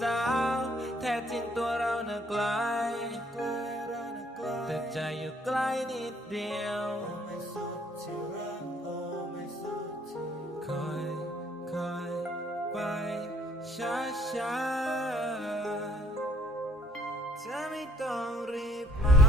สาว แท้จริงตัวเราน่ะไกล แต่ใจอยู่ใกล้นิดเดียว คอยคอยไปช้าช้าเธอไม่ต้องรีบมา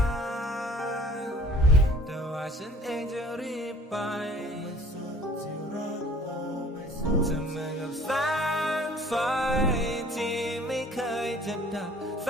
แต่ว่าฉันเองจะรีบไปเธอเหมือนกับแสงไฟ จะดับแส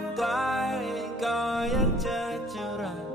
นไกลก็ยังเจอจะรัก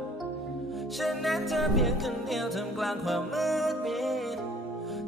ฉันนั้นเธอเพียงคนเดียวทำกลางความมืดมิด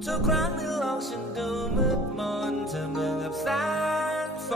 ทุกครั้งที่โลกฉันดูมืดมนเธอเหมือนกับแสงไฟ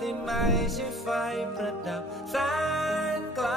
ที่ไม่ใช่ไฟประดับแสนไกล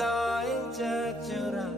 ก็ยังเจอจะรัก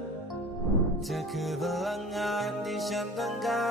เธอคือพลังงานที่ฉันต้องกา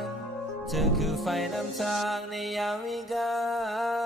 ร เธอคือไฟนำทางในยามวิกาล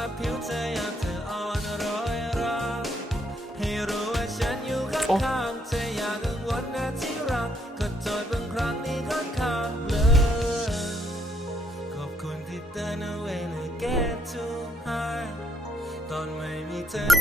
ไม่สัมผัสผิวเธอยามเธออ่อนโรยราให้รู้ว่าฉันอยู่ข้างๆเธออย่ากังวลนะที่รักขอโทษบางครั้งนี้ค่อนข้างเลยขอบคุณที่เตือนเอาไว้เลย get too high ตอนไม่มีเธอ